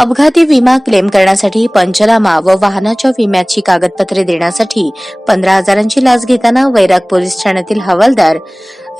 अपघाती विमा क्लेम करण्यासाठी पंचनामा व वाहनाच्या विम्याची कागदपत्रे देण्यासाठी पंधरा हजारांची लाच घेताना वैराग पोलीस ठाण्यातील हवालदार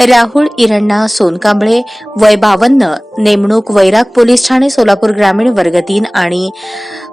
राहुल इरण्णा सोनकांबळे वय बावन्न नेमणूक वैराग पोलीस ठाणे सोलापूर ग्रामीण वर्ग तीन आणि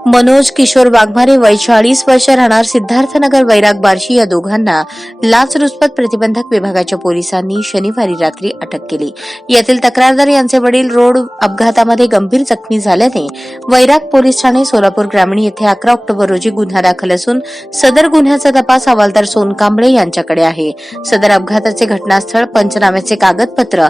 मनोज किशोर वाघमारे वय चाळीस वर्ष राहणार सिद्धार्थनगर वैराग बार्शी या दोघांना लाचलुचपत प्रतिबंधक विभागाच्या पोलिसांनी शनिवारी रात्री अटक केली. यातील तक्रारदार यांचे वडील रोड अपघातामध्ये गंभीर जखमी झाल्याने वैराग पोलीस ठाणे सोलापूर ग्रामीण येथे अकरा ऑक्टोबर रोजी गुन्हा दाखल असून सदर गुन्ह्याचा तपास हवालदार सोनकांबळे यांच्याकडे आहे. सदर अपघाताचे घटनास्थळ पंच पंचनाम्याचे कागदपत्र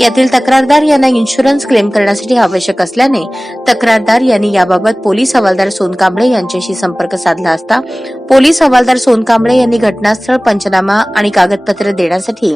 यातील तक्रारदार यांना इन्शुरन्स क्लेम करण्यासाठी आवश्यक असल्याने तक्रारदार यांनी याबाबत पोलीस हवालदार सोनकांबळे यांच्याशी संपर्क साधला असता पोलीस हवालदार सोनकांबळे यांनी घटनास्थळ पंचनामा आणि कागदपत्र देण्यासाठी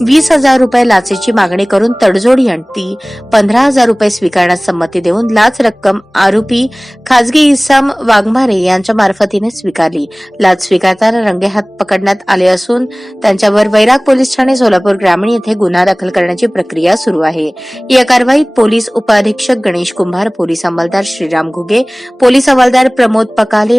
वीस हजार रुपये लाचेची मागणी करून तडजोड यांनी पंधरा हजार रुपये स्वीकारण्यास संमती देऊन लाच रक्कम आरोपी खासगी इसाम वाघमारे यांच्या मार्फतीने स्वीकारली. लाच स्वीकारताना रंगेहात पकडण्यात आले असून त्यांच्यावर वैराग पोलीस ठाणे सोलापूर ग्रामीण येथे गुन्हा दाखल करण्याची प्रक्रिया सुरू आहे. या कारवाईत पोलीस उपअधीक्षक गणेश कुंभार पोलीस अंमलदार श्रीराम घुगे पोलीस हवालदार प्रमोद पकाले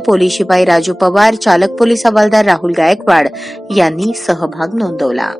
पोलीस शिपाई राजू पवार चालक पोलीस हवालदार राहुल गायकवाड यांनी सहभाग नोंदवला.